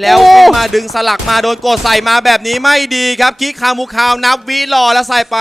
แล้วโอ้ขึ้นมาดึงสลักมาโดนกดใส่มาแบบนี้ไม่ดีครับคิกคามูคาวนับวิรอแล้วใส่ไป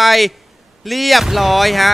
เรียบร้อยฮะ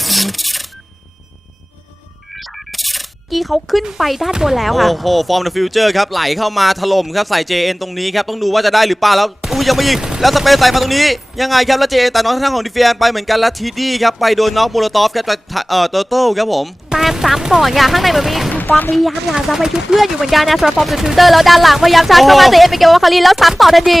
กี้เขาขึ้นไปด้านบนแล้วค่ะ โอ้โห ฟอร์ม the future ครับ ไหลเข้ามาถล่มครับ ใส่ JN ตรงนี้ครับ ต้องดูว่าจะได้หรือเปล่าแล้ว อู้ยังไม่ยิง แล้วสเปซใส่มาตรงนี้ ยังไงครับ แล้ว JN แต่น้องทางด้านของดิเฟียนไปเหมือนกัน แล้วทีดี้ครับ ไปโดนน็อกโมโลตอฟครับจากเอ่อเตอร์เติลครับผมแต้มซ้ำก่อนค่ะ ข้างในมันมีความพยายามอยากจะไปชุบเพื่อนอยู่เหมือนกันนะสำหรับฟอร์มเดอะฟิวเตอร์แล้วด้านหลังพยายามชาร์จเข้ามาโอ้เจเอ็นไปเกลวาคารินแล้วซ้ำต่อทันที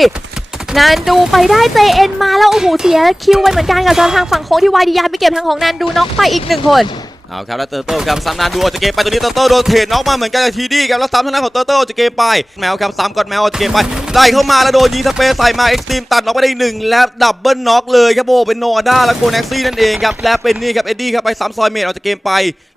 นันดูไปได้เจเอ็นมาแล้วโอ้โหเสียคิวไปเหมือนกันกับทางฝั่งโค้งที่วายดียาไปเก็บทางของนันดูน็อกไปอีกหนึ่งคน เอาครับแล้วเตอร์เติลครับซ้ำนานดูออกจากเกมไปตรงนี้เตอร์เติลโดนเทรดน็อกมาเหมือนกันทีดี้ครับแล้วซ้ำทางด้านของเตอร์เติลออกจากเกมไปแมวครับซ้ำก่อนแมวออกจากเกมไปได้เข้ามาแล้วโดนยิงสเปซใส่มาเอ็กซ์ตรีมตัดน็อกไปได้หนึ่งและดับเบิลน็อกเลยครับโอ้เป็นโนอาด้าและโกน็กซี่นั่นเองครับและเป็นนี่ครับเอ็ดดี้ครับไปซ้ำซอยเมดออกจากเกมไป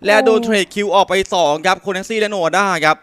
และโดนเทรดคิวออกไปสองครับโกน็กซี่และโนอาด้าครับ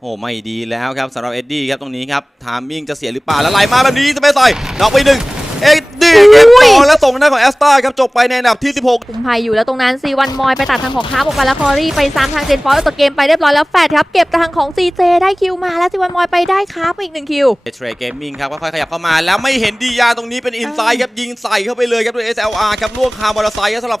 โอ้ไม่ดีแล้วครับสำหรับเอ็ดดี้ครับตรงนี้ครับทามมิ่งจะเสียหรือเปล่าแล้วไหลมาแบบนี้จะไปใส่น็อกไปหนึ่ง เอ็ดดี้เก็บสองและส่งหน้าของแอสตาครับจบไปในอันดับที่ 16คุมภัยอยู่แล้วตรงนั้นซีวันมอยไปตัดทางของคาร์บออกไปแล้วคอรี่ไปซ้ำทางเจนฟอสตัวเกมไปเรียบร้อยแล้วแฟดครับเก็บทางของซีเจได้คิวมาแล้วซีวันมอยไปได้คาร์บอีกหนึ่งคิวเทรดเกมมิ่งครับค่อยๆขยับเข้ามาแล้วไม่เห็นดียาตรงนี้เป็นอินไซด์ครับยิงใส่เข้าไปเลยครับด้วย SLR ครับล่วงคามอเตอร์ไซค์ครับสำหรับ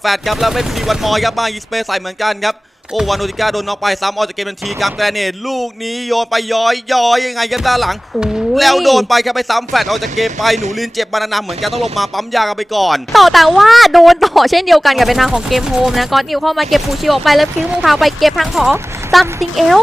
แฟดครับแล้วเป็นซีวันมอยครับมายิงสเปซใส่เหมือนกันครับ โอ้วานโนติก้าโดนน็อกไปซ้ำออกจากเกมทันทีครับแกรเนตลูกนี้โยนไปย้อยย้อยยังไงครับด้านหลังโอ้ยแล้วโดนไปครับไปซ้ำแฟดออกจากเกมไปหนูลินเจ็บบานานาเหมือนกันต้องลงมาปั๊มยากันไปก่อน ต่อแต่ว่าโดนต่อเช่นเดียวกันกับเป็นทางของเกมโฮมนะก่อนนิวเข้ามาเก็บปูชิโออกไปแล้วคิวมูคาวไปเก็บทางของซัมติงเอล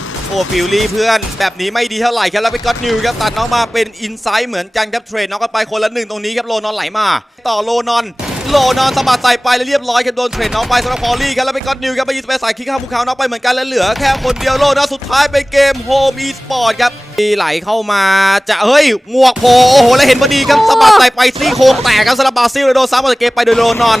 โอ้ฟิลลี่เพื่อนแบบนี้ไม่ดีเท่าไหร่ครับแล้วไปก็อตนิวครับตัดน้องมาเป็นอินไซด์เหมือนกันครับเทรดน้องกันไปคนละหนึ่งตรงนี้ครับโลนอนไหลมา ต่อโลนอน โลนอนสะบัดใส่ไปแล้วเรียบร้อยครับโดนเทรดน้องไปสำหรับคอรี่ครับแล้วไปก็อตนิวครับไปยิงไปใส่คิกข้ามภูเขาน้องไปเหมือนกันแล้วเหลือแค่คนเดียวโลนอนสุดท้ายไปเกมโฮมอีสปอร์ตครับมีไหลเข้ามาจะเฮ้ยหมวกโผล่โอ้โหแล้วเห็นพอดีครับสะบัดใส่ไปซี่โครงแตกครับสำหรับบาซิลเลยโดนซ้ำออกจากเกมไปโดยโลนอน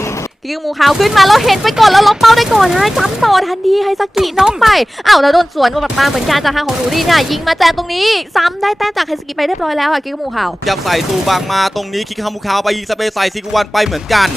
คิวมูคาวขึ้นมาแล้วเห็นไปก่อนแล้วล็อกเป้าได้ก่อนฮะซ้ำต่อทันทีไฮสกิน้องไปอ้าวแล้วโดนสวนกลับมาเหมือนกันจากทางของหนูดีเนี่ยยิงมาแจมตรงนี้ ซ้ำได้แต้มจากไฮสกิไปเรียบร้อยแล้วอะคิวมูคาวยับใส่ซูบางมาตรงนี้คิกฮามุคาวไปยิงสเปซใส่ซิกุวันไปเหมือนกัน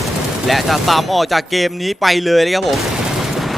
และจะซ้ำออกจากเกมนี้ไปเลยนะครับผม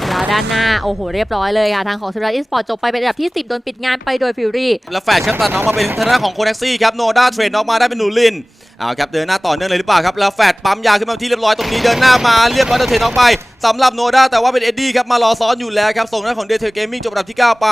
แล้วด้านหน้า โอ้โห เรียบร้อยเลยค่ะ ทางของสุราอีสปอร์ตจบไปเป็นอันดับที่ 10 โดนปิดงานไปโดยฟิวรี่ แล้วแฟดครับตัดน้องมาเป็นทางด้านของโคเน็กซี่ครับ โนด้าเทรนน้องมาได้เป็นหนูลิน เอาครับเดินหน้าต่อเนื่องเลยหรือเปล่าครับแล้วแฟดปั๊มยาขึ้นมาที่เรียบร้อยตรงนี้เดินหน้ามาเรียบร้อยเทรนน้องไปสำหรับโนด้าแต่ว่าเป็นเอ็ดดี้ครับมารอซ้อนอยู่แล้วครับส่งหน้านของเดเทอร์เกมมิ่งจบอันดับที่ 9 ไป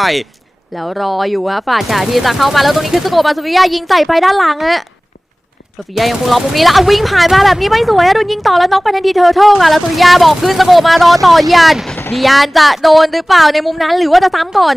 แล้วรออยู่ฮะฝ่าจ่าที่จะเข้ามาแล้วตรงนี้คือสโกมาสุวิยายิงใส่ไปด้านหลังฮะโซฟิยายังคงรอมุมนี้แล้วเอาวิ่งผ่านมาแบบนี้ไม่สวยโดนยิงต่อแล้วน็อกไปทันทีเทอร์เทิลค่ะแล้วโซฟิยาบอกขึ้นสโกมารอต่อดิยานดิยานจะโดนหรือเปล่าในมุมนั้นหรือว่าจะซ้ำก่อน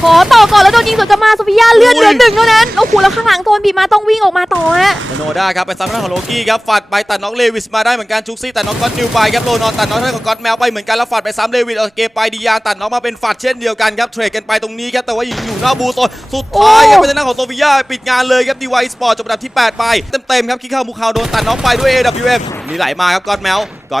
ขอต่อก่อนแล้วโดนยิงสวนกลับมาโซฟิยาเลือดเหลือหนึ่งเท่านั้นโอ้โหแล้วข้างหลังโดนบีบมาต้องวิ่งออกมาต่อฮะโนด้าครับไปซ้ำหน้านของโลกี้ครับฝัดไปตัดน้องเลวิสมาได้เหมือนกันชุกซี่ตัดน้องก็อตนิวไปครับโลนอนตัดน้องทางของก็อตแมวไปเหมือนกันแล้วฝัดไปซ้ำเลวิสเอาเกมไปดียาตัดน้องมาเป็นฝัดเช่นเดียวกันครับเทรดกันไปตรงนี้ครับแต่ว่ายิงอยู่หน้าบูโซนสุดท้ายครับเป็นทางด้านของโซฟิยาปิดงานเลยครับดีวายสปอร์ตจบอันดับที่ 8 ไปเต็มๆครับคิกเข้ามูคาวโดนตัดน้องไปด้วย AWM นี่ไหลมาครับก็อตแมว ก็อ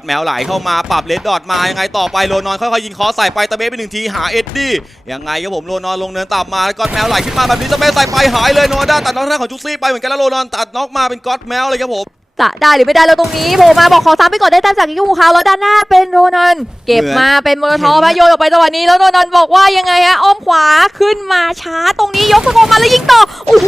ตแมวไหลเข้ามาปรับเลดดอทมายังไงต่อไปโลนอนค่อยๆยิงคอใส่ไปตะเบสไปหนึ่งทีหาเอ็ดดี้ยังไงครับผมโลนอนลงเนินต่ำมาก็อตแมวไหลขึ้นมาแบบนี้ตะเบสใส่ไปหายเลยโนด้าตัดน็อกหน้าของจุซี่ไปเหมือนกันแล้วโลนอนตัดน็อกมาเป็นก็อตแมวเลยครับผม จะได้หรือไม่ได้แล้วตรงนี้โผล่มาบอกขอซ้ำไปก่อนได้แต้มจากกิกมูคาวแล้วด้านหน้าเป็นโรนันเก็บมาเป็นโมโนทอมาโยนออกไปจังหวะนี้แล้วโรนันบอกว่ายังไงฮะอ้อมขวาขึ้นมาช้าตรงนี้ยกสโกมาแล้วยิงต่อโอ้โห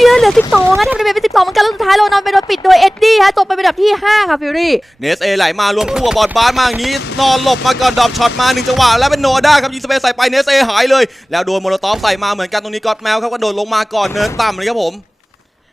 เหลือเหลือ12ฮะทำได้เป็น12เหมือนกันแล้วสุดท้ายโรนันไปโดนปิดโดยเอ็ดดี้ฮะจบไปเป็นอันดับที่ 5 ค่ะฟิวรี่เนสเอไหลมารวมคู่กับบอลบาสมาอย่างนี้นอนหลบมาก่อนดรอปช็อตมาหนึ่งจังหวะแล้วเป็นโนด้าครับยิงสเปซใส่ไปเนสเอหายเลย แล้วโดนโมโลตอฟใส่มาเหมือนกันตรงนี้ก็อตแมวครับก็โดดลงมาก่อนเนินต่ำเลยครับผม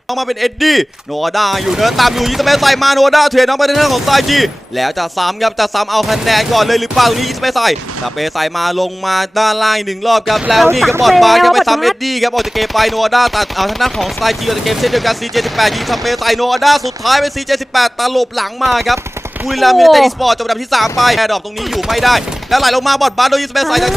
ต้องมาเป็นเอ็ดดี้โนด้าอยู่เนินต่ำอยู่ยิงสเปซใส่มาโนด้าเทรดน้องไปในทางของไซจีแล้วจะซ้ำครับจะซ้ำเอาคะแนนก่อนเลยหรือเปล่าตรงนี้ยิงสเปซใส่สเปซใส่มาลงมาด้านล่างอีกหนึ่งรอบครับแล้วนี่ก็บอลบาสครับไปซ้ำเอ็ดดี้ครับออกจากเกมไปโนด้าตัดเอาทางด้านของไซจีออกจากเกมเช่นเดียวกัน CJ18 ยิงสเปซใส่โนด้าสุดท้ายเป็น CJ18 ตลบหลังมาครับ บุรีรัมย์ยูไนเต็ดอีสปอร์ตจบอันดับที่ 3 ไปแอร์ดรอปตรงนี้อยู่ไม่ได้ แล้วไหลลงมาบอดบาสโดยยิงสเปซใส่จาก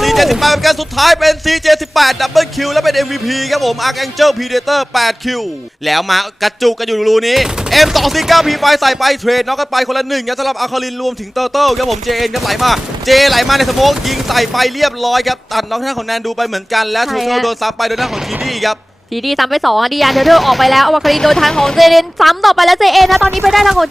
CJ18 เป็นการสุดท้ายเป็น CJ18 ดับเบิลคิวและเป็น MVP ครับผม Archangel Predator 8คิวแล้วมากระจุกกันอยู่รูนี้ M249 พีไฟใส่ไปเทรดน็อกกันไปคนละหนึ่งครับสำหรับอาคารินรวมถึงเตอร์เติลครับผม JN ครับไหลมา J ไหลมาในสโมกยิงใส่ไปเรียบร้อยครับตัดน้องท่านของแนนดูไปเหมือนกันและใช่ทูเทลฮะโดนซ้ำไปโดยหน้าของทีดีครับ ทีดีซ้ำไปสองอะดียานเทอร์เทอร์ออกไปแล้วอวาคารีโดนทางของเจเดนซ้ำต่อไปแล้วเจเอนะตอนนี้ไปได้ทางของ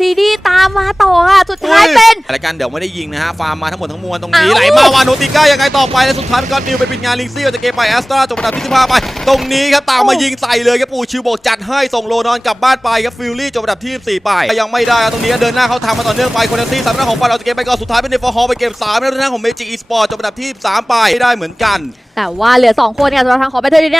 ทีดีตามมาต่อค่ะสุดท้ายเป็นรายการเดี๋ยวไม่ได้ยิงนะฮะฟาร์มมาทั้งหมดทั้งมวลตรงนี้เอ้าไหลมาวานโนติก้ายังไงต่อไปและสุดท้ายเป็นกอนนิวไปปิดงานลิงซี่ออกจากเกมไปแอสตราจบอันดับที่15ไป ตรงนี้ครับตามมายิงใส่เลยครับปูชิวบอกจัดให้ส่งโลนอนกลับบ้านไปครับฟิลลี่จบอันดับที่14ไปยังไม่ได้ครับตรงนี้เดินหน้าเข้าทางมาต่อเนื่องไปคนซี่สามหน้าของฟันออกจากเกมไปก่อนสุดท้ายเป็นเนฟอร์ฮอลไปเกม3แล้วทางด้านของเมจิกอีสปอร์ตจบอันดับที่13ไปไม่ได้เหมือนกัน แต่ว่าเหลือ 2 คนค่ยสำหรับทางของแบทเทอรี่เนี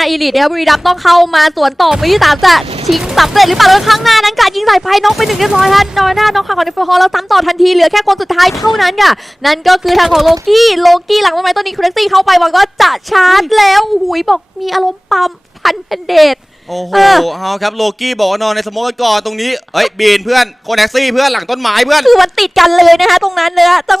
ยอีลิทนะครับบุรีรัมย์ต้องเข้ามาสวนต่อมือที่3จะชิงสำเร็จหรือเปล่าแล้วข้างหน้านั้นการยิงใส่ไพ่น้อกไปหนึ่งเรียบร้อยค่ะนอยหน้าน้องขาของเนฟอร์ฮอลแล้วซ้ำต่อทันทีเหลือแค่คนสุดท้ายเท่านั้นค่ะนั่นก็คือทางของโลกี้โลกี้หลังต้นไม้ต้นนี้ครซี่เข้าไปบอกว่าจะชาร์จแล้วหุยบอกมีอารมณ์ปั๊มพันเพนเดต โอ้โหเออเอาครับโลกี้บอกว่านอนในสโมกกันก่อนตรงนี้ เอ้ยบีนเพื่อนโคแน็กซี่เพื่อนหลังต้นไม้เพื่อน คือมันติดกันเลยนะคะ ตรงนั้นเลยอะจัง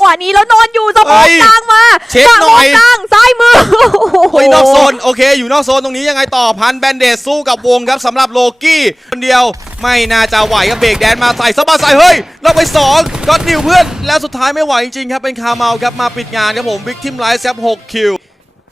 หวะนี้แล้วนอนอยู่สมองเอ้ยกลางมาเช็คหน่อยสมงกลางซ้ายมือโอ้โหโอ้ยนอกโซนโอเค อยู่นอกโซนตรงนี้ยังไงต่อพันแบนเดสสู้กับวงครับสำหรับโลกี้คนเดียวไม่น่าจะไหวครับเบรกแดนมาใส่สะบัดใส่เฮ้ยเราไป2ก็อดนิวเพื่อน แล้วสุดท้ายไม่ไหวจริงๆครับเป็นคาร์เมาครับมาปิดงานครับผมบิ๊กทิมไลท์ครับ6คิว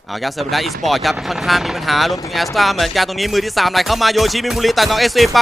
เอาครับเซอร์บันดาอีสปอร์ตครับค่อนข้างมีปัญหารวมถึงแอสตราเหมือนกันตรงนี้มือที่3ไหลเข้ามาโยชิมิมุริแต่น้องเอสซีไป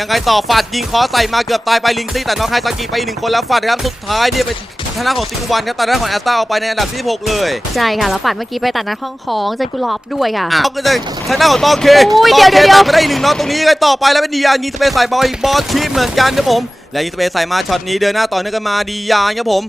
ยังไงต่อฝัดยิงคอใส่มาเกือบตายไปลิงซี่แต่น้องไฮซากิไปอีกหนึ่งคนแล้วฝัดครับสุดท้ายเนี่ยเป็นชนะของซิกุวันครับแต่ด้านของแอสตราเอาไปในอันดับที่หกเลย ใช่ค่ะ แล้วฝันเมื่อกี้ไปตัดนัดห้องของเจนกุลอฟด้วยค่ะอะก็จะทางด้านของตองเคอุ้ยตองเดี๋ยวเคเดี๋ยวตัดไปได้อีกหนึ่งน็อตตรงนี้เลยต่อไปแล้วเป็นดียานยิงสเปซใส่บอลบอสทีมเหมือนกันครับผม และยิงสเปซใส่มาช็อตนี้เดินหน้าต่อเนื่องกันมาดียานครับผม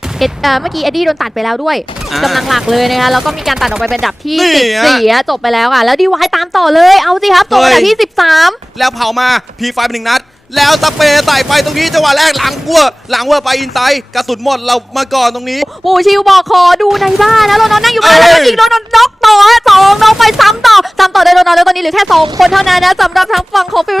เอ็ดเอ่อเมื่อกี้เอ็ดดี้โดนตัดไปแล้วด้วยอ่า กำลังหลักเลยนะคะแล้วก็มีการตัดออกไปเป็นอันดับที่นี่ฮะ 14อะจบไปแล้วค่ะแล้วดีวายตามต่อเลยเอาสิครับจบอันดับที่ 13 แล้วเผามาพีไฟเป็นหนึ่งนัด แล้วสเปซใส่ไปตรงนี้จังหวะแรกหลังวัวหลังวัวไปอินไซด์กระสุนหมดเรามาก่อนตรงนี้ ปูชิวบอกขอดูในบ้านนะโรนอนนั่งอยู่บ้านแล้วเอ้ก็ยยิงโดนน็อกต่อฮะสองน็อกไปซ้ำต่อซ้ำต่อได้โรนอนแล้วตอนนี้เหลือแค่2คนเท่านั้นนะสำหรับทางฝั่งของฟิล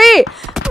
ลี่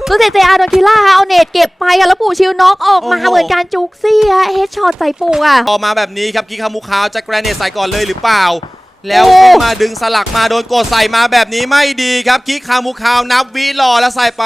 ซูเซเจอาร์โดนคิล่าฮะเอาเนตเก็บไปค่ะแล้วปูชิวน็อกออกมาเหมือนการจุกซี่ฮะเฮดช็อตใส่ปูอะออกมาแบบนี้ครับกิคามุคาวจะแกรเนตใส่ก่อนเลยหรือเปล่าแล้วโอ้ขึ้นมาดึงสลักมาโดนกดใส่มาแบบนี้ไม่ดีครับกิคามุคาวนับวิรอแล้วใส่ไป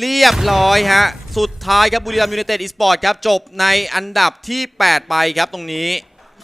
เรียบร้อยฮะ สุดท้ายครับบุรีรัมย์ยูไนเต็ดอีสปอร์ตครับ จบในอันดับที่ 8 ไปครับตรงนี้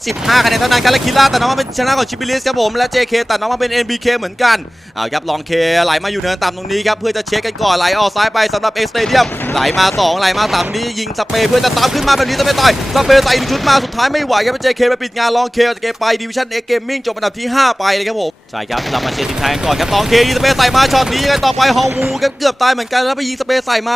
15คะแนนเท่านั้นครับและคิล่าตัดน้องมาเป็นชนะของชิบิลิสครับผมและ JK ตัดน้องมาเป็น NBK เหมือนกันเอาครับลองเคไหลมาอยู่เนินต่ำตรงนี้ครับเพื่อจะเช็คกันก่อนไหลออกซ้ายไปสำหรับเอ็กสเตเดียมไหลมา2ไหลมา3ตรงนี้ยิงสเปรย์เพื่อจะตามขึ้นมาแบบนี้สเปรย์ต่อยสเปรย์ใส่อีกชุดมาสุดท้ายไม่ไหวครับเป็น JK ไปปิดงานลองเคออกจากเกมไปดิวิชั่นเอ็กเกมมิ่งจบอันดับที่ 5 ไปเลยครับผมใช่ครับเรามาเชียร์ทีมไทยกันก่อนครับลองเคยิงสเปรย์ใส่มาช็อตนี้ยังไงต่อไปฮองวูครับเกือบตายเหมือนกันแล้วไปยิงสเปรย์ใส่มา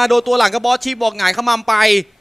โดนตัวหลังกับบอสชีบอกหงายขมำไป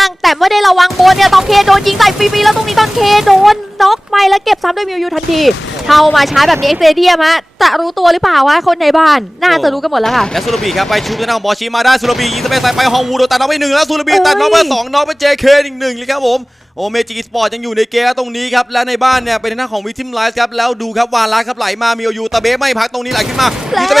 างแต่ไม่ได้ระวังบนเนี่ยตองเคโดนยิงใส่ฟรีๆแล้วตรงนี้ตอนเคโดนน็อกไปแล้วเก็บซ้ำด้วยมิวยูทันทีเข้ามาช้าแบบนี้เอ็กเซเดียมฮะจะรู้ตัวหรือเปล่าว่าคนในบ้าน น่าจะรู้กันหมดแล้วค่ะ และซูรบีครับไปชุบทางด้านของบอชิมาได้ซูรบียิงสเปซใส่ไปฮองวูโดนตัดน็อกไปหนึ่งแล้วซูรบีเอ้ยตัดน็อกไปสองน็อกไปเจเคอีกหนึ่งเลยครับผมโอเมจิสปอร์ตยังอยู่ในเกมตรงนี้ครับ และในบ้านเนี่ย เป็นทางด้านของวิทิมไลฟ์ครับ แล้วดูครับ วาระครับไหลมา มีโอยูตะเบะไม่พักตรงนี้ไหลขึ้นมายิงสเป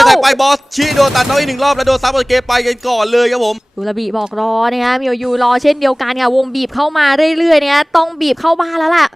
ซใส่ไปบอสชีโดนตัดน็อกอีกหนึ่งรอบ แล้วโดนซับออกจากเกมไปกันก่อนเลยครับผมดูระบีบอกรอนะคะมิวยูรอเช่นเดียวกันค่ะวงบีบเข้ามาเรื่อยๆเนี่ยต้องบีบเข้าบ้านแล้วล่ะ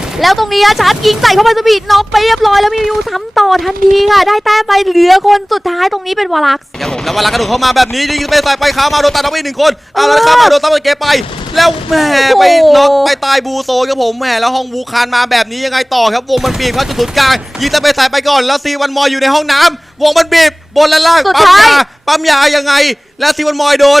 แล้วตรงนี้อะชาร์จยิงใส่เข้าไปสปีดน็อกไปเรียบร้อยแล้วมิวยูทำต่อทันทีค่ะ ได้แต้มไปเหลือคนสุดท้ายตรงนี้เป็นวาลักซ์ครับผมแล้ววาระกระโดดเข้ามาแบบนี้ยิงสเปซใส่ไปขามาโดนตัดน็อกไปอีกหนึ่งคนเอาแล้วขามาโดนซับออกจากเกมไป แล้วแหมไปน็อกไปตายบูโซครับผมแหมแล้วฮองวูคานมาแบบนี้ยังไงต่อครับวงมันบีบเข้าจุดศูนย์กลางยิงสเปซใส่ไปก่อนแล้วซีวันมอยอยู่ในห้องน้ำวงมันบีบบนและล่างสุดปั๊มท้ายยาปั๊มยายังไง แล้วซีวันมอยโดน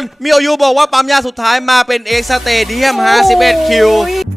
มิโอยูบอกว่าปั๊มยาสุดท้ายมาเป็นเอ็กซ์สเตเดียมฮะ11คิวโอ้ย